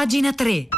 Pagina 3.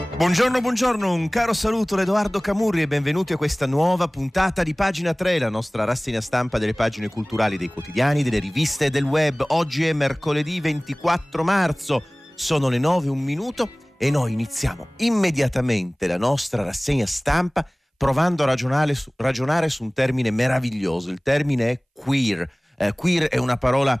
Buongiorno, buongiorno, un caro saluto da Edoardo Camurri e benvenuti a questa nuova puntata di Pagina 3, la nostra rassegna stampa delle pagine culturali dei quotidiani, delle riviste e del web. Oggi è mercoledì 24 marzo, sono le 9 un minuto e noi iniziamo immediatamente la nostra rassegna stampa provando a ragionare su, ragionare su un termine meraviglioso. Il termine è queer. Eh, queer è una parola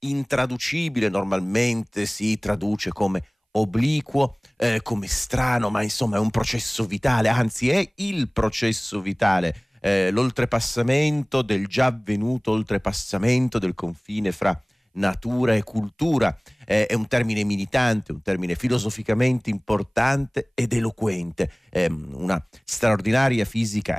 intraducibile, normalmente si traduce come obliquo, eh, come strano, ma insomma è un processo vitale, anzi è il processo vitale, eh, l'oltrepassamento del già avvenuto oltrepassamento del confine fra natura e cultura. Eh, è un termine militante, un termine filosoficamente importante ed eloquente. Eh, una straordinaria fisica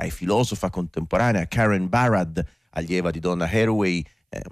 e filosofa contemporanea, Karen Barad, allieva di Donna Haraway, eh,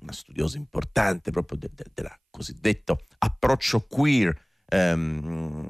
una studiosa importante proprio del de, de cosiddetto approccio queer. Um,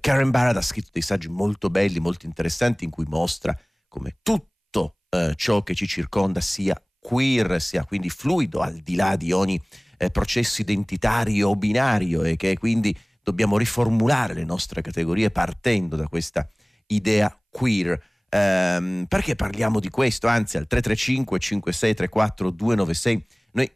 Karen Barad ha scritto dei saggi molto belli, molto interessanti, in cui mostra come tutto uh, ciò che ci circonda sia queer, sia quindi fluido, al di là di ogni eh, processo identitario o binario e che quindi dobbiamo riformulare le nostre categorie partendo da questa idea queer. Um, perché parliamo di questo? Anzi, al 335 5634 296 noi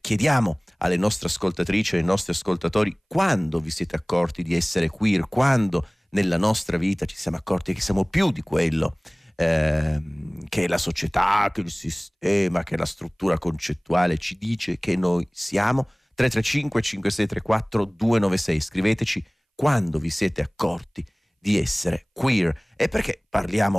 chiediamo alle nostre ascoltatrici e ai nostri ascoltatori quando vi siete accorti di essere queer, quando nella nostra vita ci siamo accorti che siamo più di quello eh, che la società, che il sistema, che la struttura concettuale ci dice che noi siamo. 335 5634 296 scriveteci quando vi siete accorti di essere queer e perché parliamo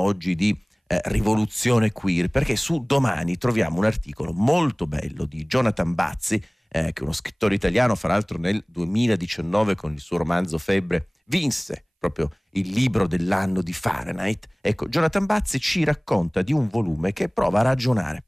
oggi di eh, rivoluzione queer perché su domani troviamo un articolo molto bello di Jonathan Bazzi, eh, che è uno scrittore italiano, fra l'altro nel 2019 con il suo romanzo Febbre vinse proprio il libro dell'anno di Fahrenheit. Ecco, Jonathan Bazzi ci racconta di un volume che prova a ragionare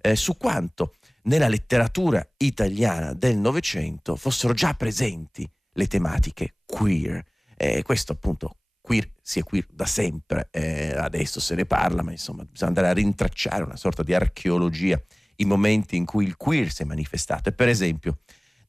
eh, su quanto nella letteratura italiana del Novecento fossero già presenti le tematiche queer. E questo appunto queer si è queer da sempre, eh, adesso se ne parla, ma insomma bisogna andare a rintracciare una sorta di archeologia i momenti in cui il queer si è manifestato. E per esempio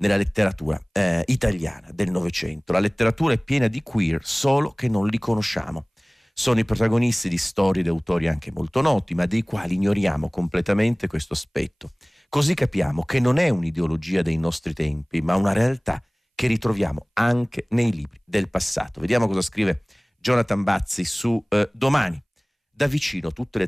nella letteratura eh, italiana del Novecento, la letteratura è piena di queer, solo che non li conosciamo. Sono i protagonisti di storie di autori anche molto noti, ma dei quali ignoriamo completamente questo aspetto. Così capiamo che non è un'ideologia dei nostri tempi, ma una realtà che ritroviamo anche nei libri del passato. Vediamo cosa scrive Jonathan Bazzi su eh, Domani. Da vicino tutte le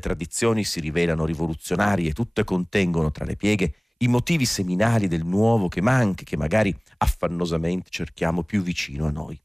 tradizioni si rivelano rivoluzionarie, tutte contengono tra le pieghe i motivi seminali del nuovo che manca, che magari affannosamente cerchiamo più vicino a noi.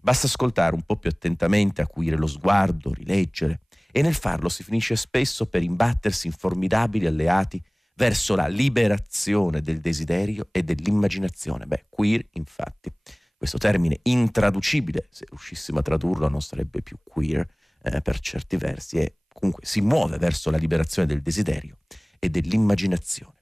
Basta ascoltare un po' più attentamente, acuire lo sguardo, rileggere, e nel farlo si finisce spesso per imbattersi in formidabili alleati verso la liberazione del desiderio e dell'immaginazione. Beh, queer, infatti, questo termine intraducibile, se riuscissimo a tradurlo non sarebbe più queer eh, per certi versi, e comunque si muove verso la liberazione del desiderio e dell'immaginazione.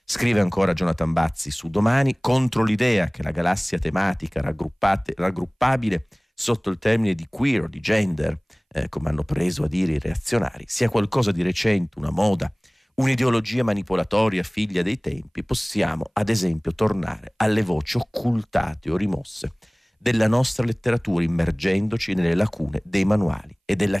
Scrive ancora Jonathan Bazzi su Domani contro l'idea che la galassia tematica raggruppabile sotto il termine di queer o di gender, eh, come hanno preso a dire i reazionari, sia qualcosa di recente, una moda, un'ideologia manipolatoria figlia dei tempi, possiamo ad esempio tornare alle voci occultate o rimosse della nostra letteratura immergendoci nelle lacune dei manuali e della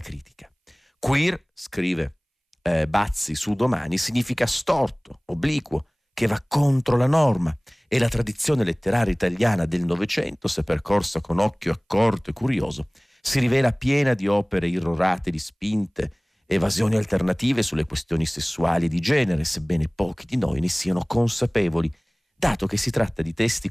critica. Queer, scrive eh, Bazzi su Domani, significa storto, obliquo, che va contro la norma e la tradizione letteraria italiana del Novecento, se percorsa con occhio accorto e curioso, si rivela piena di opere irrorate di spinte, evasioni alternative sulle questioni sessuali e di genere, sebbene pochi di noi ne siano consapevoli, dato che si tratta di testi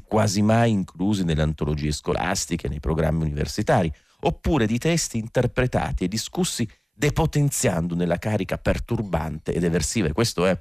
quasi mai inclusi nelle antologie scolastiche, nei programmi universitari, oppure di testi interpretati e discussi depotenziando nella carica perturbante ed eversiva. E questo è,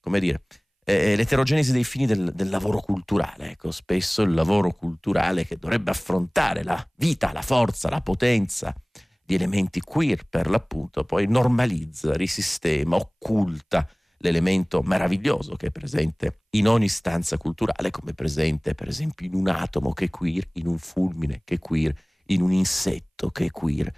come dire, eh, l'eterogenesi dei fini del, del, lavoro culturale. Ecco, spesso il lavoro culturale che dovrebbe affrontare la vita, la forza, la potenza di elementi queer per l'appunto, poi normalizza, risistema, occulta l'elemento meraviglioso che è presente in ogni stanza culturale, come presente per esempio in un atomo che è queer, in un fulmine che è queer, in un insetto che è queer,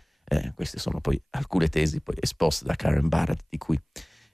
Eh, queste sono poi alcune tesi poi esposte da Karen Barrett di cui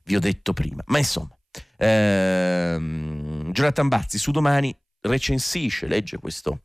vi ho detto prima. Ma insomma, ehm, Jonathan Bazzi su domani recensisce, legge questo,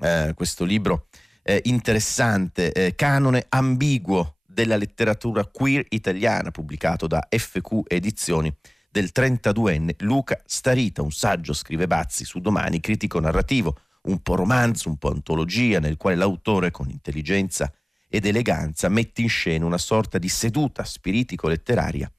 eh, questo libro eh, interessante, eh, Canone ambiguo della letteratura queer italiana, pubblicato da FQ Edizioni del 32enne Luca Starita, un saggio, scrive Bazzi, su domani, critico narrativo, un po' romanzo, un po' antologia, nel quale l'autore, con intelligenza ed eleganza, mette in scena una sorta di seduta spiritico-letteraria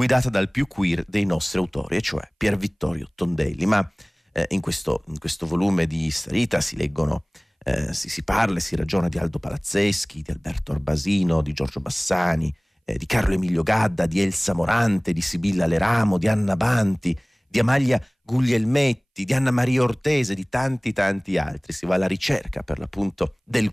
guidata dal più queer dei nostri autori, e cioè Pier Vittorio Tondelli. Ma eh, in, questo, in, questo, volume di Starita si leggono, eh, si, si parla e si ragiona di Aldo Palazzeschi, di Alberto Arbasino, di Giorgio Bassani, eh, di Carlo Emilio Gadda, di Elsa Morante, di Sibilla Leramo, di Anna Banti, di Amalia Guglielmetti, di Anna Maria Ortese, di tanti tanti altri. Si va alla ricerca per l'appunto del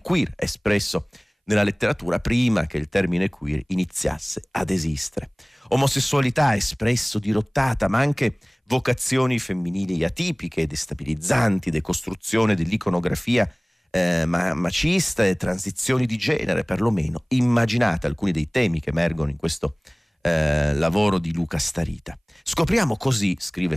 queer espresso nella letteratura prima che il termine queer iniziasse ad esistere. Omosessualità espresso dirottata, ma anche vocazioni femminili atipiche, destabilizzanti, decostruzione dell'iconografia eh, macista e transizioni di genere, perlomeno immaginate alcuni dei temi che emergono in questo eh, lavoro di Luca Starita. Scopriamo così, scrive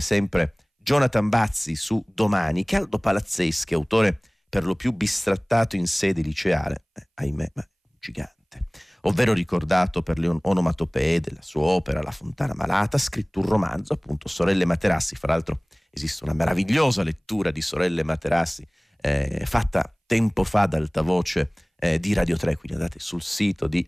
sempre Jonathan Bazzi su Domani, che Aldo Palazzeschi, autore per lo più bistrattato in sede liceale, eh, ahimè, ma gigante, ovvero ricordato per le onomatopee della sua opera La Fontana Malata, ha scritto un romanzo, appunto Sorelle Materassi, fra l'altro esiste una meravigliosa lettura di Sorelle Materassi eh, fatta tempo fa ad alta voce eh, di Radio 3, quindi andate sul sito di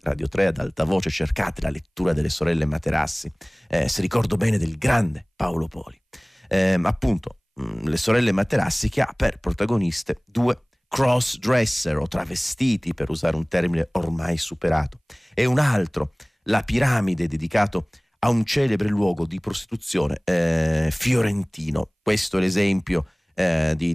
Radio 3 ad alta voce, cercate la lettura delle sorelle Materassi, eh, se ricordo bene del grande Paolo Poli. Eh, appunto, le sorelle Materassi che ha per protagoniste due cross-dresser o travestiti, per usare un termine ormai superato, e un altro, la piramide dedicato a un celebre luogo di prostituzione eh, fiorentino. Questo è l'esempio eh, di,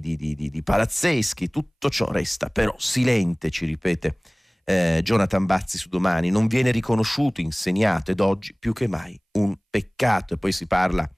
di, di, di, Palazzeschi, tutto ciò resta però silente, ci ripete eh, Jonathan Bazzi su domani, non viene riconosciuto, insegnato ed oggi più che mai un peccato. E poi si parla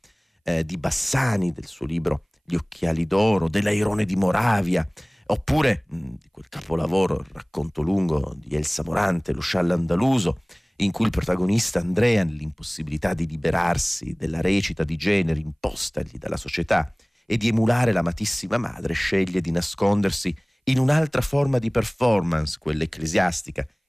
eh, di Bassani, del suo libro Gli occhiali d'oro, dell'Airone di Moravia, oppure mh, di quel capolavoro, il racconto lungo di Elsa Morante, Lo sciallo andaluso, in cui il protagonista Andrea, nell'impossibilità di liberarsi della recita di genere impostagli dalla società, e di emulare l'amatissima madre, sceglie di nascondersi in un'altra forma di performance, quella ecclesiastica,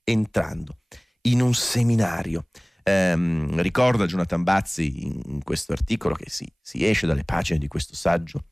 entrando in un seminario. Ehm, ricorda Jonathan Bazzi in, questo articolo che si, si esce dalle pagine di questo saggio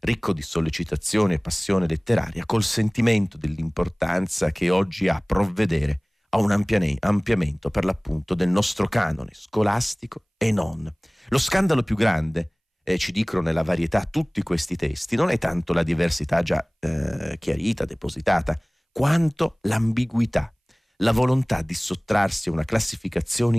ricco di sollecitazione e passione letteraria, col sentimento dell'importanza che oggi ha provvedere a un ampliamento per l'appunto del nostro canone scolastico e non. Lo scandalo più grande eh, ci dicono nella varietà tutti questi testi, non è tanto la diversità già eh, chiarita, depositata, quanto l'ambiguità, la volontà di sottrarsi a una classificazione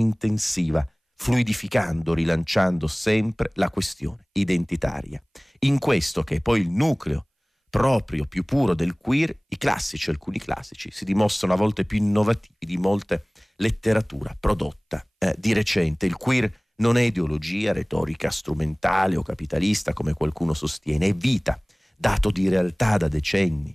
intensiva, fluidificando, rilanciando sempre la questione identitaria. In questo, che è poi il nucleo proprio più puro del queer, i classici, alcuni classici, si dimostrano a volte più innovativi di molte letteratura prodotta eh, di recente. Il queer non è ideologia, retorica strumentale o capitalista come qualcuno sostiene, è vita, dato di realtà da decenni,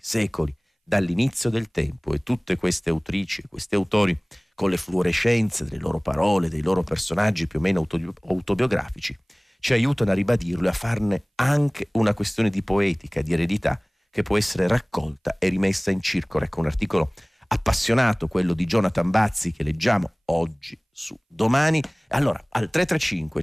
secoli, dall'inizio del tempo e tutte queste autrici e questi autori con le fluorescenze delle loro parole, dei loro personaggi più o meno autobiografici, ci aiutano a ribadirlo e a farne anche una questione di poetica, di eredità che può essere raccolta e rimessa in circolo. Ecco un articolo appassionato, quello di Jonathan Bazzi che leggiamo oggi su domani. Allora, al 335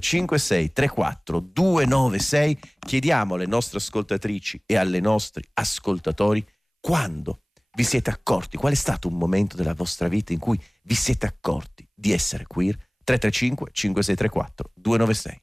56 34 296 chiediamo alle nostre ascoltatrici e alle nostri ascoltatori quando vi siete accorti, qual è stato un momento della vostra vita in cui vi siete accorti di essere queer? 335 5634 296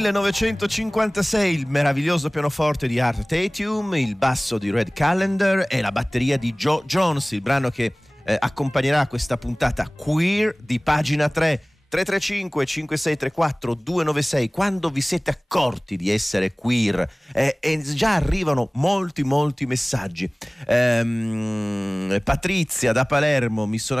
1956 il meraviglioso pianoforte di Art Tatum, il basso di Red Calendar e la batteria di Joe Jones, il brano che eh, accompagnerà questa puntata queer di pagina 3. 335 5634 296 quando vi siete accorti di essere queer? Eh, e già arrivano molti molti messaggi. Ehm, Patrizia da Palermo mi sono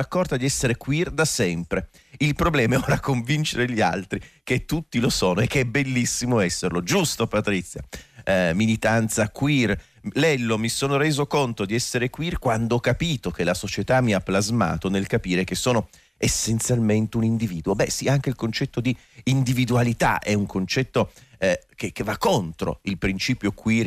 accorta di essere queer da sempre. Il problema è ora convincere gli altri che tutti lo sono e che è bellissimo esserlo. Giusto Patrizia? Eh, militanza queer. Lello, mi sono reso conto di essere queer quando ho capito che la società mi ha plasmato nel capire che sono essenzialmente un individuo. Beh sì, anche il concetto di individualità è un concetto eh, che, che, va contro il principio queer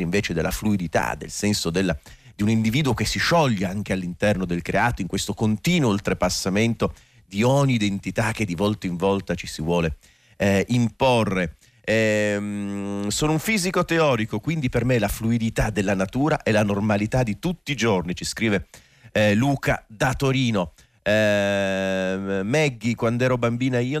invece della fluidità, del senso della, di un individuo che si scioglie anche all'interno del creato in questo continuo oltrepassamento di ogni identità che di volta in volta ci si vuole eh, imporre. Ehm, sono un fisico teorico, quindi per me la fluidità della natura è la normalità di tutti i giorni, ci scrive eh, Luca da Torino. Eh, Maggie, quando ero bambina io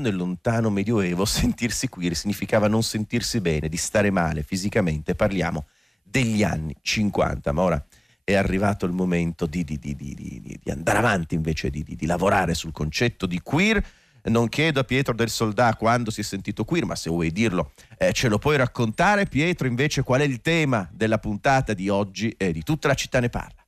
nel lontano medioevo, sentirsi queer significava non sentirsi bene, di stare male fisicamente. Parliamo degli anni 50, ma ora è arrivato il momento di, di, di, di andare avanti invece di, lavorare sul concetto di queer. Non chiedo a Pietro del Soldà quando si è sentito queer, ma se vuoi dirlo eh, ce lo puoi raccontare. Pietro, invece, qual è il tema della puntata di oggi e di tutta la città ne parla?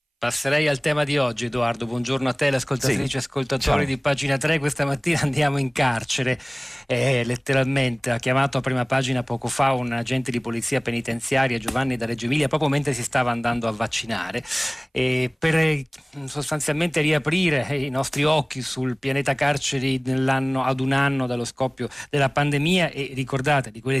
Passerei al tema di oggi, Edoardo. Buongiorno a te, le ascoltatrici sì. e ascoltatori Ciao. di pagina 3. Questa mattina andiamo in carcere. Eh, letteralmente ha chiamato a prima pagina poco fa un agente di polizia penitenziaria, Giovanni da Reggio Emilia, proprio mentre si stava andando a vaccinare. E per eh, sostanzialmente riaprire i nostri occhi sul pianeta carceri ad un anno dallo scoppio della pandemia e ricordate di quelle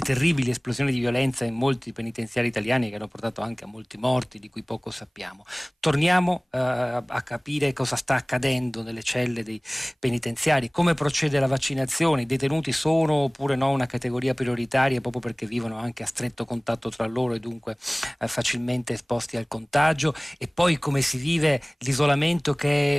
terribili esplosioni di violenza in molti penitenziari italiani che hanno portato anche a molti morti, di cui poco sappiamo. Torniamo torniamo eh, a capire cosa sta accadendo nelle celle dei penitenziari, come procede la vaccinazione, i detenuti sono oppure no una categoria prioritaria proprio perché vivono anche a stretto contatto tra loro e dunque eh, facilmente esposti al contagio? E poi come si vive l'isolamento che è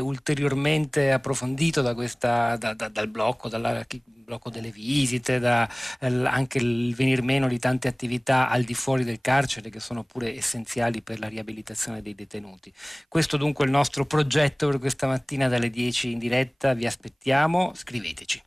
ulteriormente approfondito da questa, da, da, dal blocco, dalla blocco delle visite, da, anche il venir meno di tante attività al di fuori del carcere che sono pure essenziali per la riabilitazione dei detenuti. Questo dunque è il nostro progetto per questa mattina dalle 10 in diretta, vi aspettiamo, scriveteci.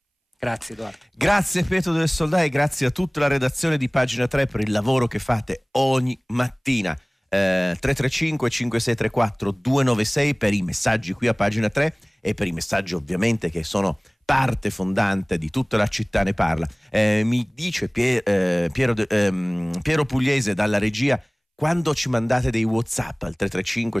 Grazie Edoardo. Grazie Pietro del Soldai, grazie a tutta la redazione di Pagina 3 per il lavoro che fate ogni mattina. Eh, 335 5634 296 per i messaggi qui a Pagina 3 e per i messaggi ovviamente che sono parte fondante di tutta la città ne parla. Eh, mi dice Pier, eh, Piero, ehm, Piero, Pugliese dalla regia, quando ci mandate dei WhatsApp al 335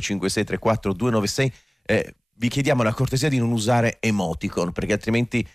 5634 296, eh, vi chiediamo la cortesia di non usare emoticon, perché altrimenti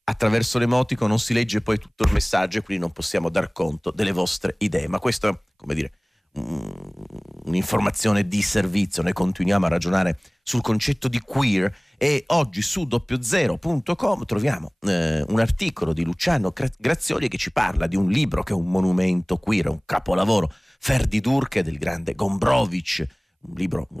attraverso l'emoticon non si legge poi tutto il messaggio e quindi non possiamo dar conto delle vostre idee. Ma questo, come dire, un'informazione di servizio, ne continuiamo a ragionare sul concetto di queer e oggi su doppiozero.com troviamo eh, un articolo di Luciano Grazioli che ci parla di un libro che è un monumento queer, un capolavoro, Ferdi Durche del grande Gombrowicz, un libro, un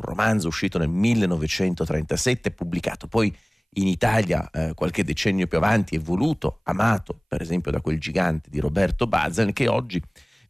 romanzo uscito nel 1937 pubblicato poi in Italia eh, qualche decennio più avanti e voluto, amato per esempio da quel gigante di Roberto Bazan che oggi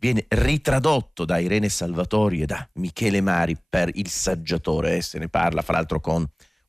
viene ritradotto da Irene Salvatori e da Michele Mari per Il Saggiatore, se ne parla fra l'altro con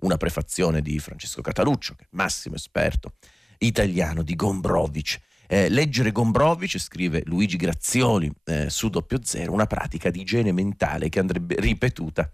una prefazione di Francesco Cataluccio, che è massimo esperto italiano di Gombrowicz. Eh, leggere Gombrowicz, scrive Luigi Grazioli eh, su doppio zero, una pratica di igiene mentale che andrebbe ripetuta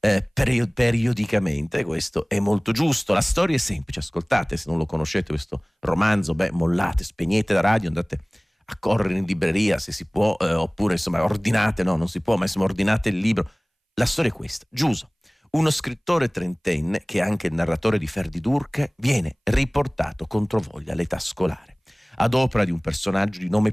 eh, peri- periodicamente. Questo è molto giusto. La storia è semplice, ascoltate, se non lo conoscete questo romanzo, beh, mollate, spegnete la radio, andate a correre in libreria se si può, eh, oppure insomma ordinate, no, non si può, ma insomma ordinate il libro. La storia è questa. Giuso, uno scrittore trentenne, che è anche il narratore di Ferdi Durke, viene riportato contro voglia all'età scolare, ad opera di un personaggio di nome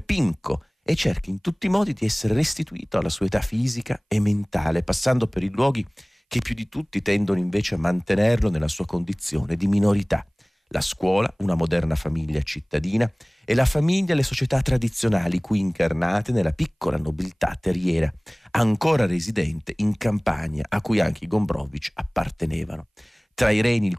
Pinco, e cerca in tutti i modi di essere restituito alla sua età fisica e mentale, passando per i luoghi che più di tutti tendono invece a mantenerlo nella sua condizione di minorità, la scuola, una moderna famiglia cittadina e la famiglia e le società tradizionali qui incarnate nella piccola nobiltà terriera, ancora residente in campagna a cui anche i Gombrowicz appartenevano. Tra i reni il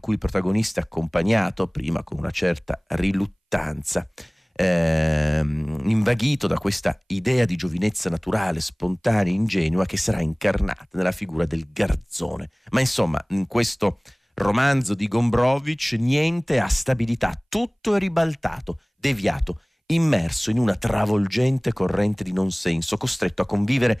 cui protagonista accompagnato, prima con una certa riluttanza, ehm, invaghito da questa idea di giovinezza naturale, spontanea, ingenua che sarà incarnata nella figura del garzone. Ma insomma, in questo romanzo di Gombrowicz niente ha stabilità, tutto è ribaltato, deviato, immerso in una travolgente corrente di non senso, costretto a convivere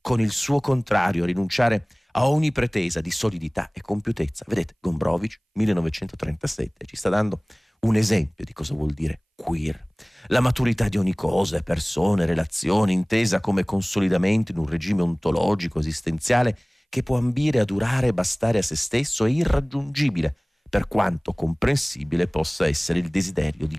con il suo contrario, a rinunciare a ogni pretesa di solidità e compiutezza. Vedete, Gombrowicz, 1937, ci sta dando un esempio di cosa vuol dire queer. La maturità di ogni cosa, persone, relazioni, intesa come consolidamento in un regime ontologico esistenziale che può ambire a durare e bastare a se stesso è irraggiungibile, per quanto comprensibile possa essere il desiderio di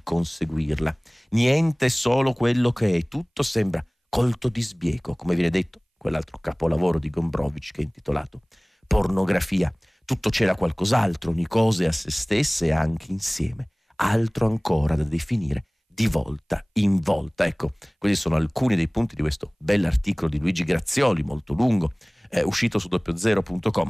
conseguirla. Niente è solo quello che è, tutto sembra colto di sbieco, come viene detto quell'altro capolavoro di Gombrowicz che è intitolato Pornografia. Tutto c'era qualcos'altro, ogni cosa è a se stessa e anche insieme altro ancora da definire di volta in volta. Ecco, questi sono alcuni dei punti di questo bell'articolo di Luigi Grazioli, molto lungo, eh, uscito su doppiozero.com,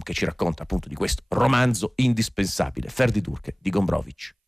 che ci racconta appunto di questo romanzo indispensabile, Ferdi Durche di Gombrowicz.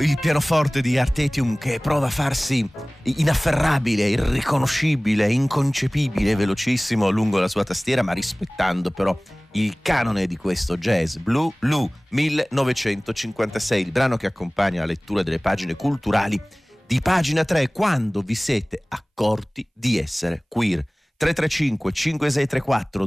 Il pianoforte di Artetium che prova a farsi inafferrabile, irriconoscibile, inconcepibile, velocissimo lungo la sua tastiera, ma rispettando però il canone di questo jazz, Blue Lou 1956, il brano che accompagna la lettura delle pagine culturali di pagina 3, quando vi siete accorti di essere queer. 335 5634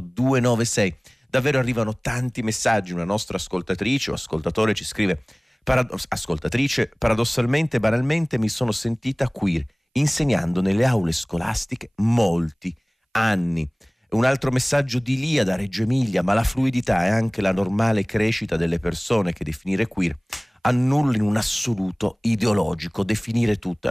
296. Davvero arrivano tanti messaggi, una nostra ascoltatrice o ascoltatore ci scrive Parad- ascoltatrice, paradossalmente e banalmente mi sono sentita queer, insegnando nelle aule scolastiche molti anni. Un altro messaggio di Lia da Reggio Emilia, ma la fluidità è anche la normale crescita delle persone che definire queer annulla in un assoluto ideologico, definire tutto.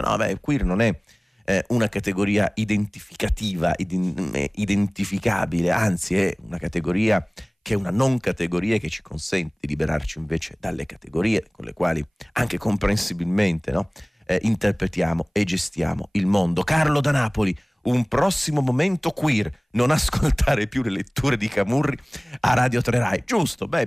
No, beh, queer non è eh, una categoria identificativa, ident- identificabile, anzi è una categoria che è una non categoria che ci consente di liberarci invece dalle categorie con le quali anche comprensibilmente no, eh, interpretiamo e gestiamo il mondo. Carlo da Napoli, un prossimo momento queer, non ascoltare più le letture di Camurri a Radio 3 Rai. Giusto, beh,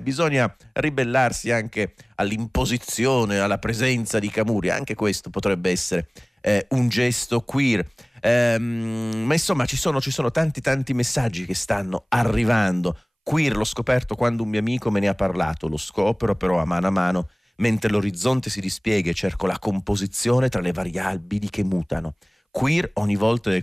bisogna ribellarsi anche all'imposizione, alla presenza di Camurri, anche questo potrebbe essere eh, un gesto queer. Ehm, ma insomma ci sono, ci sono tanti tanti messaggi che stanno arrivando Queer l'ho scoperto quando un mio amico me ne ha parlato, lo scopro però a mano a mano, mentre l'orizzonte si dispiega e cerco la composizione tra le variabili che mutano. Queer ogni volta che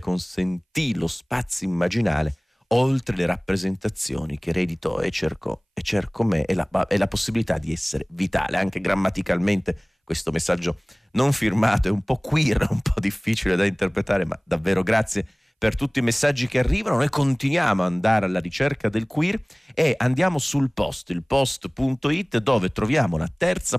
consentì lo spazio immaginale oltre le rappresentazioni che eredito e cerco, e cerco me e la, e la possibilità di essere vitale, anche grammaticalmente questo messaggio non firmato è un po' queer, un po' difficile da interpretare, ma davvero grazie per tutti i messaggi che arrivano. Noi continuiamo ad andare alla ricerca del queer e andiamo sul post, il post.it, dove troviamo la terza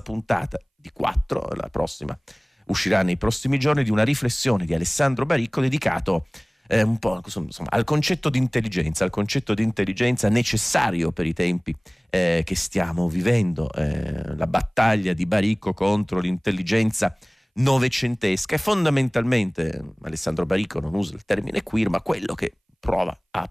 puntata di quattro, la prossima uscirà nei prossimi giorni, di una riflessione di Alessandro Baricco dedicato eh, un po' insomma, al concetto di intelligenza, al concetto di intelligenza necessario per i tempi eh, che stiamo vivendo, eh, la battaglia di Baricco contro l'intelligenza novecentesca e fondamentalmente Alessandro Baricco non usa il termine queer, ma quello che prova a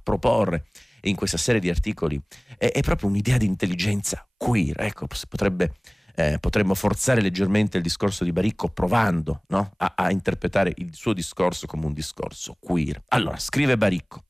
proporre in questa serie di articoli è, è proprio un'idea di intelligenza queer. Ecco, potrebbe, eh, potremmo forzare leggermente il discorso di Baricco provando no? a, a interpretare il suo discorso come un discorso queer. Allora, scrive Baricco.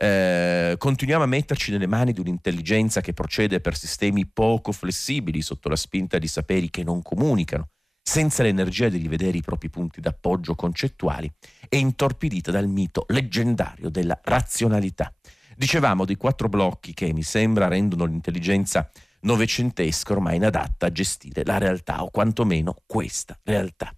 Eh, continuiamo a metterci nelle mani di un'intelligenza che procede per sistemi poco flessibili sotto la spinta di saperi che non comunicano, senza l'energia di rivedere i propri punti d'appoggio concettuali e intorpidita dal mito leggendario della razionalità. Dicevamo dei quattro blocchi che mi sembra rendono l'intelligenza novecentesca ormai inadatta a gestire la realtà o quantomeno questa realtà.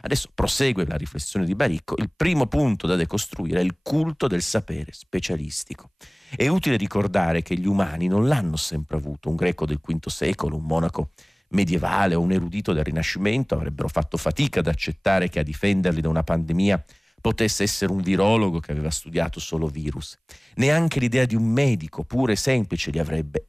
Adesso prosegue la riflessione di Baricco. Il primo punto da decostruire è il culto del sapere specialistico. È utile ricordare che gli umani non l'hanno sempre avuto. Un greco del V secolo, un monaco medievale o un erudito del Rinascimento avrebbero fatto fatica ad accettare che a difenderli da una pandemia potesse essere un virologo che aveva studiato solo virus. Neanche l'idea di un medico pure semplice li avrebbe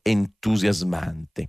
entusiasmati.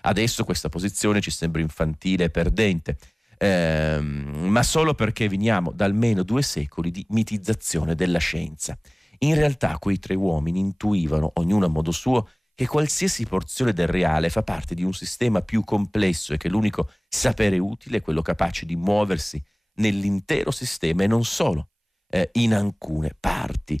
Adesso questa posizione ci sembra infantile e perdente, ehm, ma solo perché veniamo da almeno due secoli di mitizzazione della scienza. In realtà quei tre uomini intuivano, ognuno a modo suo, che qualsiasi porzione del reale fa parte di un sistema più complesso e che l'unico sapere utile è quello capace di muoversi nell'intero sistema e non solo eh, in alcune parti.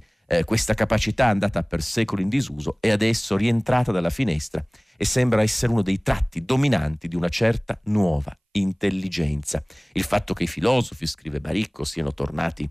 Eh, questa capacità andata per secoli in disuso è adesso rientrata dalla finestra e sembra essere uno dei tratti dominanti di una certa nuova intelligenza. Il fatto che i filosofi, scrive Baricco, siano tornati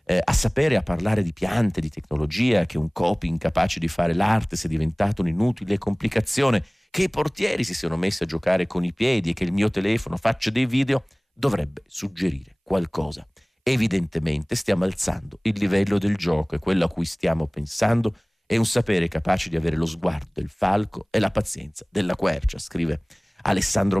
eh, a sapere, a parlare di piante, di tecnologia, che un copi incapace di fare l'arte sia diventato un'inutile complicazione, che i portieri si siano messi a giocare con i piedi e che il mio telefono faccia dei video, dovrebbe suggerire qualcosa. Evidentemente stiamo alzando il livello del gioco e quello a cui stiamo pensando è un sapere capace di avere lo sguardo del falco e la pazienza della quercia, scrive Alessandro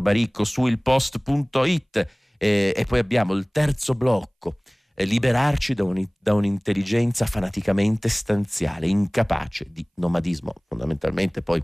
Baricco su ilpost.it. Eh, e poi abbiamo il terzo blocco, liberarci da, un, da, un'intelligenza fanaticamente stanziale, incapace di nomadismo, fondamentalmente poi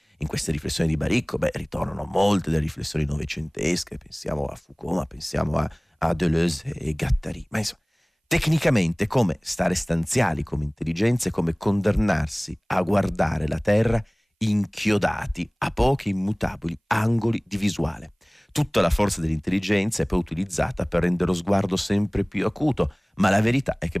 in queste riflessioni di Baricco, beh, ritornano molte delle riflessioni novecentesche, pensiamo a Foucault, ma pensiamo a, a Deleuze e Gattari. Ma insomma, tecnicamente come stare stanziali come intelligenze, come condannarsi a guardare la Terra inchiodati a pochi immutabili angoli di visuale. Tutta la forza dell'intelligenza è poi utilizzata per rendere lo sguardo sempre più acuto, ma la verità è che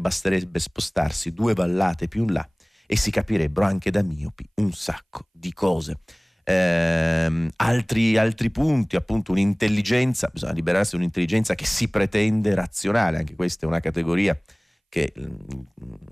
basterebbe spostarsi due vallate più in là e si capirebbero anche da miopi un sacco di cose. Eh, altri, altri, punti, appunto un'intelligenza, bisogna liberarsi di un'intelligenza che si pretende razionale, anche questa è una categoria che mm,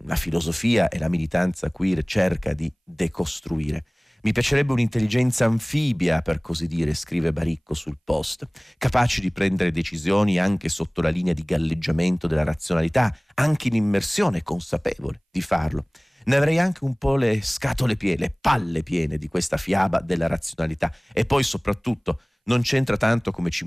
la filosofia e la militanza queer cerca di decostruire. Mi piacerebbe un'intelligenza anfibia, per così dire, scrive Baricco sul post, capace di prendere decisioni anche sotto la linea di galleggiamento della razionalità, anche in immersione, consapevole di farlo ne avrei anche un po' le scatole piene, le palle piene di questa fiaba della razionalità. E poi soprattutto non c'entra tanto come ci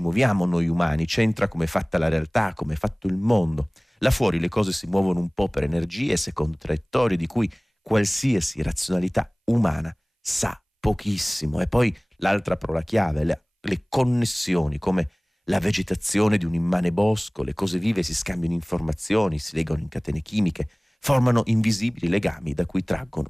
muoviamo noi umani, c'entra come è fatta la realtà, come è fatto il mondo. Là fuori le cose si muovono un po' per energie, secondo traiettorie di cui qualsiasi razionalità umana sa pochissimo. E poi l'altra parola chiave, le, le connessioni, come la vegetazione di un immane bosco, le cose vive si scambiano informazioni, si legano in catene chimiche, formano invisibili legami da cui traggono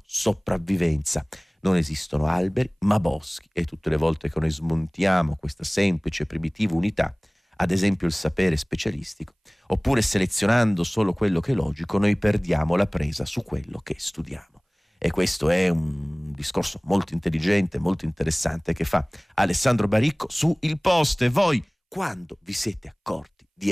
sopravvivenza. Non esistono alberi, ma boschi e tutte le volte che noi smontiamo questa semplice e primitiva unità, ad esempio il sapere specialistico, oppure selezionando solo quello che è logico, noi perdiamo la presa su quello che studiamo. E questo è un discorso molto intelligente, molto interessante che fa Alessandro Baricco su Il Post. E voi, quando vi siete accorti di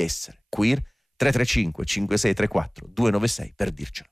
essere queer, 335 5634 296 per dircelo.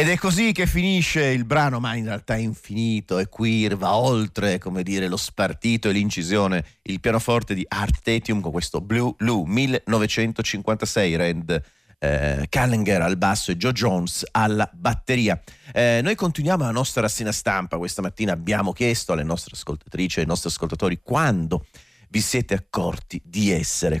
Ed è così che finisce il brano, ma in realtà è infinito e queer, va oltre, come dire, lo spartito e l'incisione, il pianoforte di Art Tetium con questo Blue Lou 1956, Rand eh, Callinger al basso e Joe Jones alla batteria. Eh, noi continuiamo la nostra rassegna stampa, questa mattina abbiamo chiesto alle nostre ascoltatrici e ai nostri ascoltatori quando vi siete accorti di essere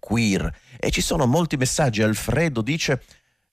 queer. E ci sono molti messaggi, Alfredo dice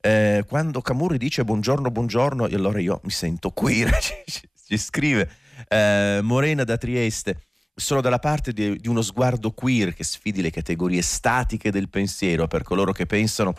eh, quando Camurri dice buongiorno, buongiorno, e allora io mi sento queer, ci, ci scrive eh, Morena da Trieste. Sono dalla parte di, di uno sguardo queer che sfidi le categorie statiche del pensiero per coloro che pensano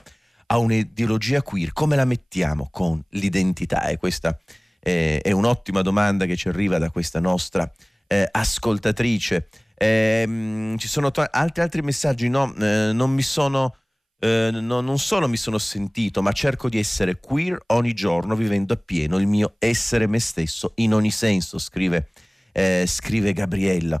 a un'ideologia queer. Come la mettiamo con l'identità? E questa eh, è un'ottima domanda che ci arriva da questa nostra eh, ascoltatrice. Eh, ci sono to- altri, altri messaggi, no, eh, non mi sono eh, no, non solo mi sono sentito, ma cerco di essere queer ogni giorno, vivendo appieno il mio essere me stesso in ogni senso, scrive, eh, scrive Gabriella.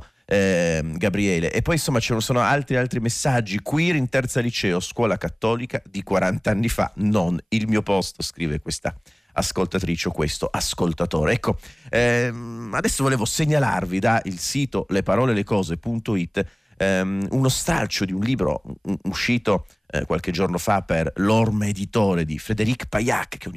Eh, Gabriele. E poi insomma ci sono altri, altri messaggi. Queer in terza liceo, scuola cattolica di 40 anni fa, non il mio posto, scrive questa ascoltatrice o questo ascoltatore. Ecco, ehm, adesso volevo segnalarvi da il sito leparolellecose.it ehm, uno stralcio di un libro uscito eh, qualche giorno fa per l'Orma Editore di Frédéric Paillac, che è un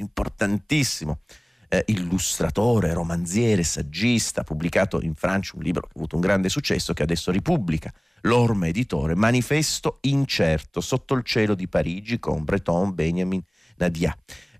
importantissimo eh, illustratore, romanziere, saggista, pubblicato in Francia un libro che ha avuto un grande successo, che adesso ripubblica. l'Orma Editore, Manifesto incerto sotto il cielo di Parigi con Breton Benjamin Nadia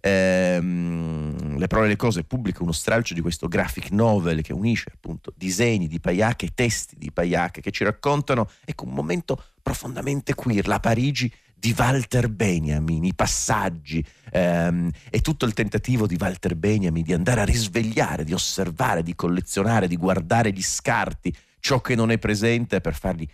ehm, Le parole e le cose pubblica uno stralcio di questo graphic novel che unisce appunto disegni di Paillac e testi di Paillac che ci raccontano ecco, un momento profondamente queer, la Parigi di Walter Benjamin, i passaggi ehm, e tutto il tentativo di Walter Benjamin di andare a risvegliare, di osservare, di collezionare, di guardare gli scarti, ciò che non è presente per farli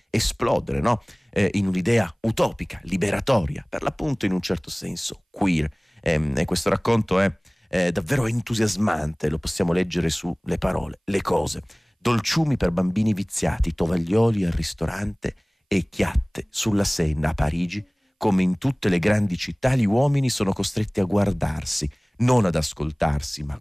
esplodere no? eh, in un'idea utopica, liberatoria, per l'appunto in un certo senso queer. Ehm, e questo racconto è, è davvero entusiasmante, lo possiamo leggere sulle parole, le cose. Dolciumi per bambini viziati, tovaglioli al ristorante e chiatte sulla Senna a Parigi, come in tutte le grandi città gli uomini sono costretti a guardarsi, non ad ascoltarsi, ma a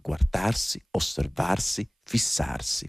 guardarsi, osservarsi, fissarsi.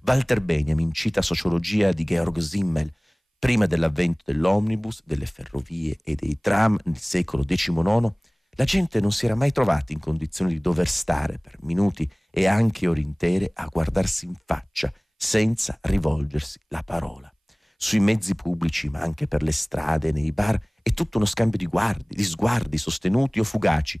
Walter Benjamin cita sociologia di Georg Simmel, prima dell'avvento dell'omnibus, delle ferrovie e dei tram nel secolo XIX, la gente non si era mai trovata in condizione di dover stare per minuti e anche ore intere a guardarsi in faccia senza rivolgersi la parola. Sui mezzi pubblici, ma anche per le strade, nei bar, è tutto uno scambio di guardi, di sguardi sostenuti o fugaci.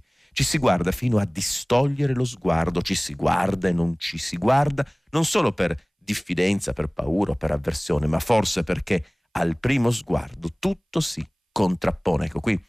Ci si guarda fino a distogliere lo sguardo, ci si guarda e non ci si guarda, non solo per diffidenza, per paura o per avversione, ma forse perché al primo sguardo tutto si contrappone. Ecco qui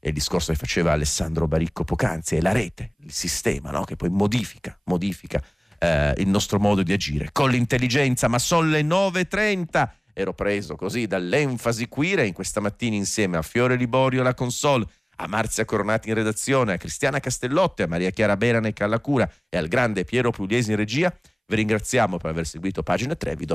è il discorso che faceva Alessandro Baricco poc'anzi, è la rete, il sistema no? che poi modifica, modifica eh, il nostro modo di agire con l'intelligenza, ma sono le 9.30. Ero preso così dall'enfasi queer in questa mattina insieme a Fiore Liborio alla console, a Marzia Coronati in redazione, a Cristiana Castellotte, a Maria Chiara Beranec alla cura e al grande Piero Pugliesi in regia. Vi ringraziamo per aver seguito pagina 3, vi do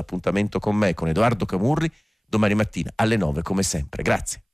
appuntamento con me, con Edoardo Camurri, domani mattina alle 9 come sempre. Grazie.